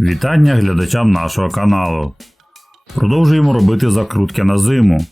Вітання глядачам нашого каналу. Продовжуємо робити закрутки на зиму.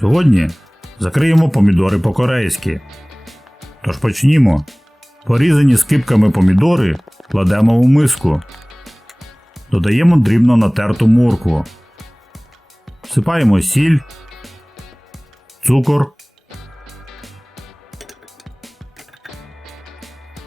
Сьогодні закриємо помідори по-корейськи. Тож почнімо. Порізані скипками помідори кладемо у миску. Додаємо дрібно натерту моркву. Всипаємо сіль, цукор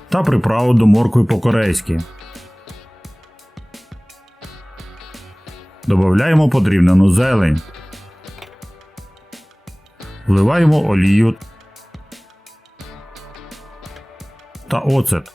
та приправу до моркви по-корейськи. Додаємо подрібнену зелень. Вливаємо олію та оцет.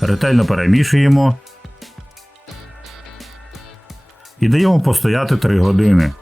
Ретельно перемішуємо і даємо постояти 3 години.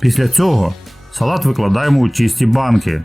Після цього салат викладаємо у чисті банки.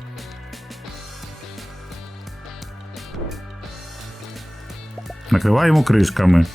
Накриваємо кришками.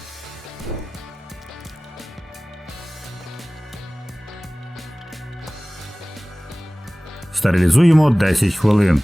Стерилізуємо 10 хвилин.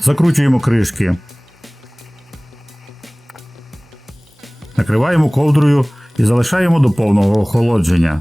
Закручуємо кришки. Накриваємо ковдрою і залишаємо до повного охолодження.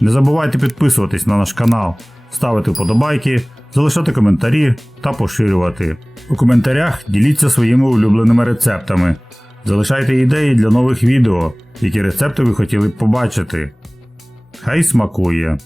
Не забувайте підписуватись на наш канал, ставити вподобайки, залишати коментарі та поширювати. У коментарях діліться своїми улюбленими рецептами. Залишайте ідеї для нових відео, які рецепти ви хотіли б побачити. Хай смакує!